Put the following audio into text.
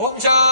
어, 원샷